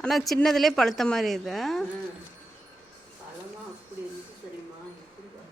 ஆனால் சின்னதுலேயே பழுத்த மாதிரி இது. ம் அப்படி இருந்து தெரியுமா எப்படி பாரு.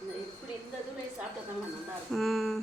இந்த இப்படி இந்த இதுலேயே சாப்பிட்டதாங்க நல்லா இருக்கும் ம்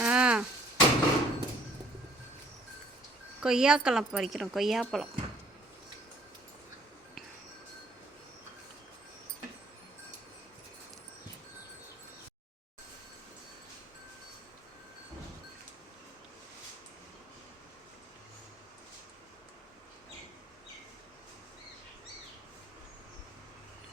ஆ கொய்யாக்கெல்லாம் பறிக்கிறோம் கொய்யாப்பழம்.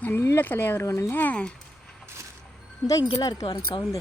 நல்ல தலையாக வருவானுங்க. இந்த இங்கெல்லாம் இருக்கு வர கவுந்து.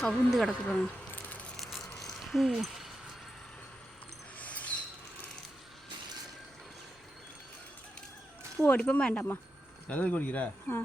கவுந்து கிடக்கு பாருங்க. பூ அடிப்போம் வேண்டாமா? குடிக்கிற? ஆ.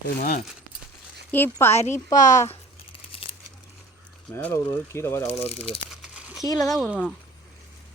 சரிம்மா ஏ பறிப்பா. மேலே ஒரு கீழே வர அவ்வளோ இருக்குது. கீழே தான் உருவணும்.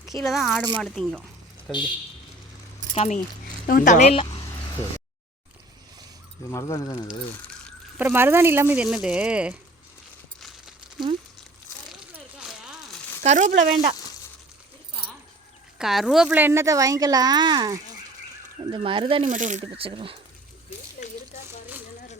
கீழே தான் ஆடு மாடு திங்கும். காமிங்க இவங்க தலையில். இது மருதாணி தானே இது? அப்புறம் மருதாணி இல்லாமல் இது என்னது? ம்? கருவேப்பிலை வேண்டாம் கருவேப்பிலை என்னத்தை வாங்கிக்கலாம்? இந்த மருதாணி மட்டும் எடுத்து வச்சுக்கிறோம்.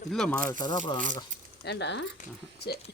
இல்லைம்மா கருவேப்பிலை வேணாக்கா வேண்டாம் சரி.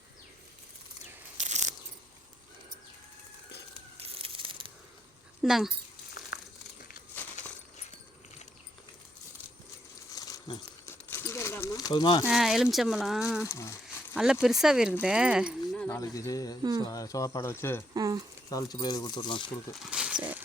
இந்தாங்க. போதுமா? ஆ எலுமிச்சம்பழம். நல்லா பெருசாகவே இருக்குது. நாளைக்கு சோப்பாடை வச்சு தாளிச்சு பிள்ளைகளுக்கு கொடுத்து விடலாம் ஸ்கூலுக்கு. சரி.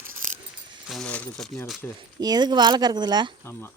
தேங்காய் வரைக்கும் சட்னி அரைச்சி. எதுக்கு வாழைக்காய் இருக்குதுல்ல ஆமாம்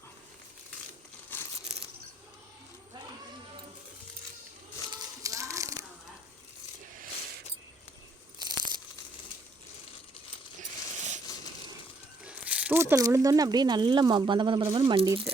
தூத்தல் விழுந்தோடனே அப்படியே நல்லா ம மத மத மத மதம் மண்டிடுது.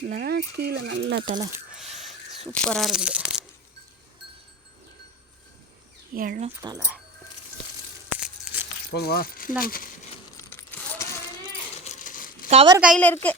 இல்லை கீழே நல்ல தலை சூப்பராக இருக்குது. எல்லாம் தலை. போதுமா? இந்தாங்க. கவர் கையில் இருக்கு.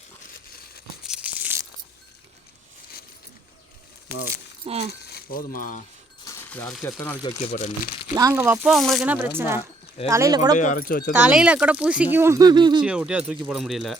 போதுமா அரைச்சி எத்தனை நாளைக்கு வைக்க போகிறேன் நாங்கள் வைப்போம். உங்களுக்கு என்ன பிரச்சனை? தலையில் கூட தலையில கூட பூசிக்குவோம். மிக்சியை ஒட்டியா தூக்கி போட முடியல.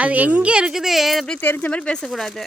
அது எங்கே இருக்குது? அப்படி தெரிஞ்ச மாதிரி பேசக்கூடாது.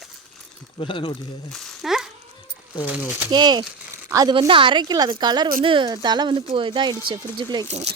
ஏ அது வந்து அரைக்கல. அது கலர் வந்து தலை வந்து போ இதாகிடுச்சு ஃப்ரிட்ஜுக்குள்ளே வைக்கும்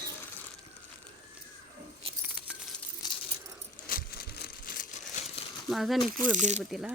மருதாணி பூ எப்படி இருக்கு பார்த்தீங்களா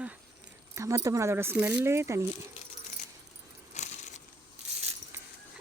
தமத்தமன் அதோட ஸ்மெல்லே தனி.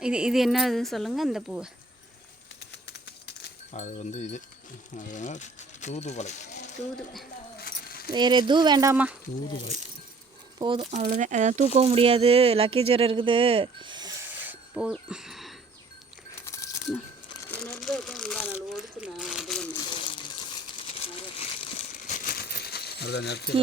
இது இது என்னது சொல்லுங்கள் இந்த பூ. அது வந்து இது. தூதுவளை. தூது. வேறு எதுவும் வேண்டாமா தூதுவளை. போதும் அவ்வளோதான் ஏதாவது தூக்கவும் முடியாது. லக்கேஜ் வேறு இருக்குது. போதும்.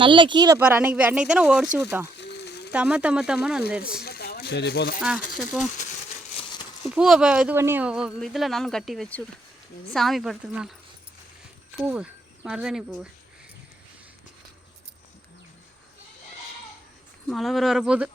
நல்ல கீழே பாரு. அன்னைக்கு அன்னைக்கு தானே ஓடிச்சு விட்டோம். தம தம தமன்னு வந்துடுச்சு சரி போதும். ஆ சரி போ. பூவை இது பண்ணி இதில்னாலும் கட்டி வச்சு விடு. சாமி படத்துக்குனாலும். பூவு மருதாணி பூவு. மழை வர வரப்போகுது.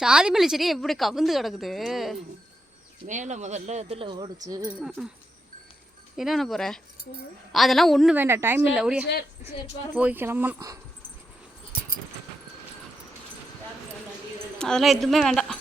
சாதி மல்லி செடி எப்படி கவுந்து கிடக்குது. மேலே முதல்ல இதில் ஓடுச்சு. என்ன பண்ண போகிற அதெல்லாம் ஒன்றும் வேண்டாம். டைம் இல்லை ஒடியா போய் கிளம்பணும். அதெல்லாம் எதுவுமே வேண்டாம்.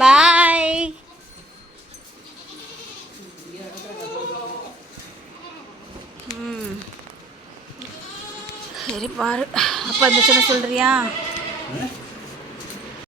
போய் சரி பாரு. அப்பா இந்த சொன்ன சொல்கிறியா